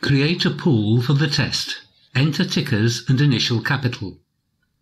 Create a pool for the test. Enter tickers and initial capital.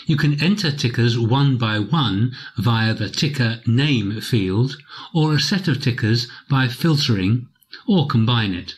You can enter tickers one by one via the ticker name field or a set of tickers by filtering or combine it.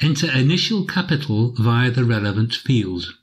Enter initial capital via the relevant field.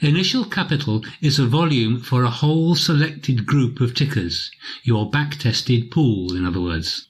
Initial capital is a volume for a whole selected group of tickers, your back-tested pool in other words.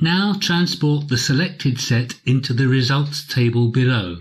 Now transport the selected set into the results table below.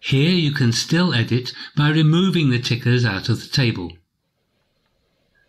Here you can still edit by removing the tickers out of the table.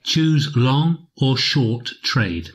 Choose long or short trade.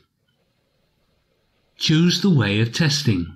Choose the way of testing.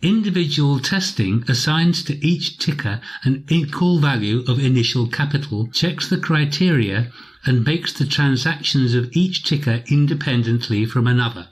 Individual testing assigns to each ticker an equal value of initial capital, checks the criteria, and makes the transactions of each ticker independently from another.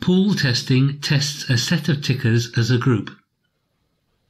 Pool testing tests a set of tickers as a group.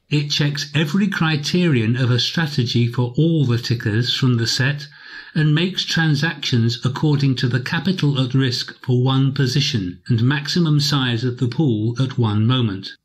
It checks every criterion of a strategy for all the tickers from the set and makes transactions according to the capital at risk for one position and maximum size of the pool at one moment.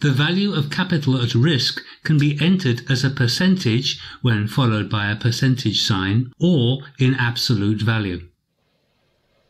The value of capital at risk can be entered as a percentage when followed by a percentage sign or in absolute value.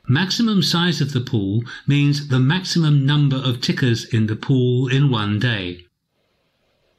Maximum size of the pool means the maximum number of tickers in the pool in one day.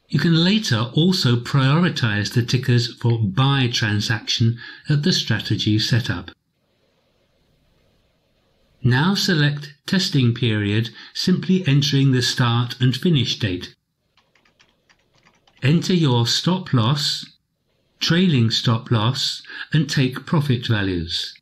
You can later also prioritize the tickers for buy transaction at the strategy setup. Now select testing period, simply entering the start and finish date. Enter your stop loss, trailing stop loss, and take profit values.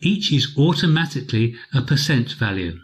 Each is automatically a percent value.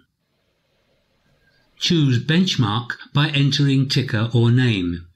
Choose benchmark by entering ticker or name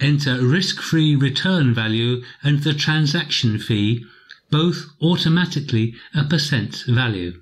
enter risk-free return value and the transaction fee, both automatically a percent value.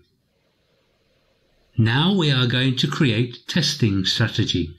Now we are going to create testing strategy.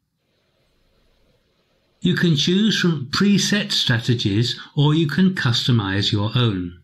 You can choose from preset strategies or you can customize your own.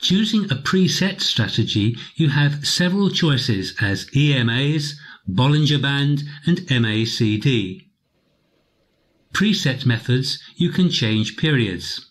Choosing a preset strategy, you have several choices as EMAs, Bollinger Band and MACD preset methods, you can change periods.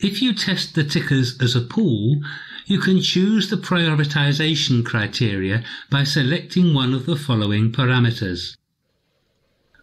If you test the tickers as a pool, you can choose the prioritization criteria by selecting one of the following parameters.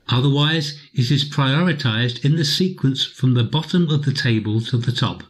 Otherwise, it is prioritized in the sequence from the bottom of the table to the top.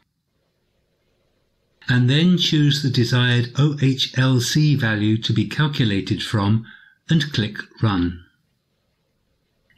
And then choose the desired OHLC value to be calculated from and click Run.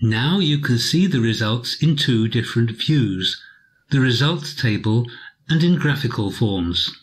Now you can see the results in two different views, the results table and in graphical forms.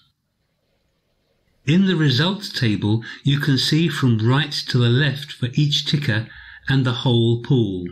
In the results table, you can see from right to the left for each ticker and the whole pool.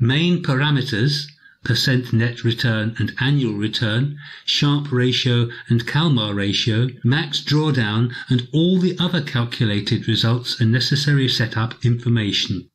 Main parameters, percent net return and annual return, Sharpe ratio and Calmar ratio, max drawdown and all the other calculated results and necessary setup information.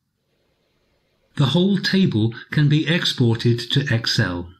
The whole table can be exported to Excel.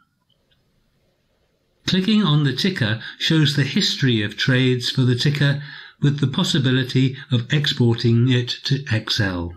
Clicking on the ticker shows the history of trades for the ticker with the possibility of exporting it to Excel.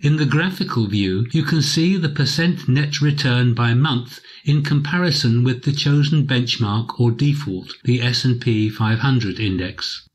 In the graphical view, you can see the percent net return by month in comparison with the chosen benchmark or default, the S&P 500 index.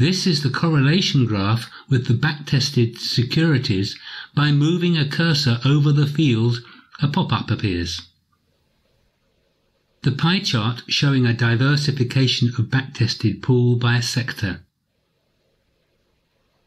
This is the correlation graph with the backtested securities. By moving a cursor over the field, a pop-up appears. The pie chart showing a diversification of backtested pool by sector.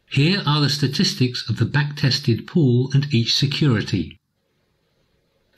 Here are the statistics of the backtested pool and each security.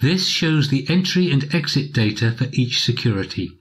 This shows the entry and exit data for each security.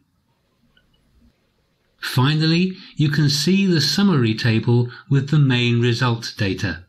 Finally, you can see the summary table with the main result data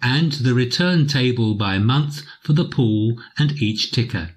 and the return table by month for the pool and each ticker.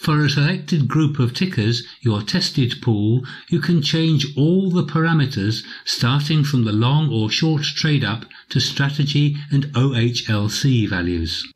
For a selected group of tickers, your tested pool, you can change all the parameters starting from the long or short trade up to strategy and OHLC values.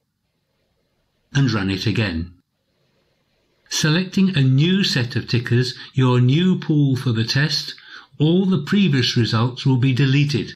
And run it again. Selecting a new set of tickers, your new pool for the test, all the previous results will be deleted.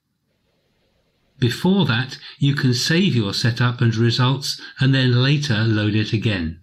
Before that, you can save your setup and results and then later load it again.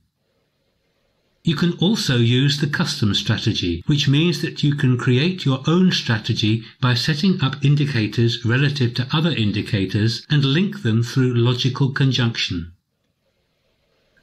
You can also use the custom strategy, which means that you can create your own strategy by setting up indicators relative to other indicators and link them through logical conjunction.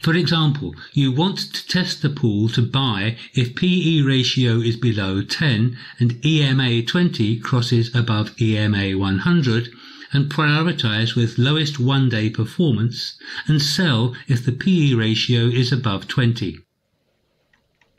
For example, you want to test the pool to buy if PE ratio is below 10 and EMA 20 crosses above EMA 100 and prioritize with lowest one day performance and sell if the PE ratio is above 20.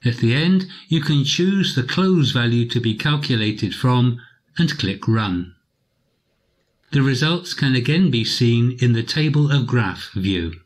At the end, you can choose the close value to be calculated from and click Run. The results can again be seen in the Table of Graph view.